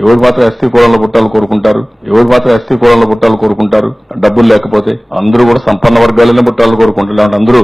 ఎవరు మాత్రం ఎస్టీ కులాల్లో పుట్టాలు కోరుకుంటారు? ఎవరు మాత్రం ఎస్టీ కులాల్లో పుట్టాలు కోరుకుంటారు? డబ్బులు లేకపోతే అందరూ కూడా సంపన్న వర్గాలనే పుట్టాలని కోరుకుంటారు. అందరూ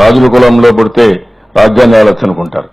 రాజుల కులంలో పుడితే రాజ్యాన్ని ఏలొచ్చు అనుకుంటారు.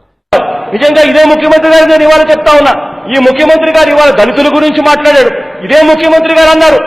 నిజంగా ఇదే ముఖ్యమంత్రి గారు నేను ఇవాళ చెప్తా ఉన్నా. ఈ ముఖ్యమంత్రి గారు ఇవాళ దళితుల గురించి మాట్లాడాడు. ఇదే ముఖ్యమంత్రి గారు అన్నారు.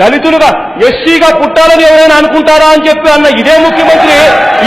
దళితులుగా ఎస్సీగా పుట్టాలని ఎవరైనా అనుకుంటారా అని చెప్పి అన్న ఇదే ముఖ్యమంత్రి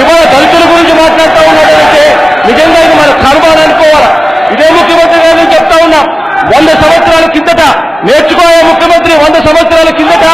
ఇవాళ దళితుల గురించి మాట్లాడారు ఉన్నాడంటే నిజంగా ఇది మన కర్మ అని అనుకోవాలా ఇదే ముఖ్యమంత్రి గారు నేను చెప్తా ఉన్నా వంద సంవత్సరాల కిందట నేర్చుకోయే ముఖ్యమంత్రి వంద సంవత్సరాల కిందట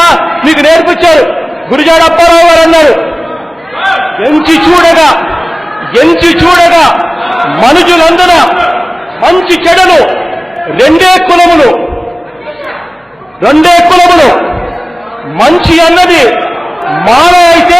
మీకు నేర్పించారు. గురిజాడ అప్పారావు గారు అన్నారు ఎంచి చూడగా ఎంచి చూడగా మనుషులందన మంచి చెడలు రెండే కులములు రెండే కులములు మంచి అన్నది మానవ అయితే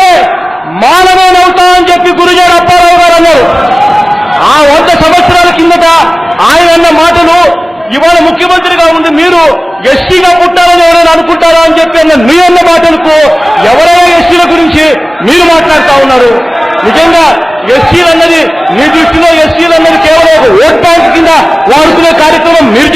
ఇవాళ ముఖ్యమంత్రిగా ఉంది మీరు ఎస్సీగా పుట్టాలని ఎవరైనా అనుకుంటారా అని చెప్పి అన్న మీ అన్న మాటలకు ఎవరైనా ఎస్సీల గురించి మీరు మాట్లాడుతా ఉన్నారు? నిజంగా ఎస్సీలు అన్నది మీ దృష్టిలో ఎస్సీలు అన్నది కేవలం ఒక ఓట్ బ్యాంక్ కింద వాడుకునే కార్యక్రమం మీరు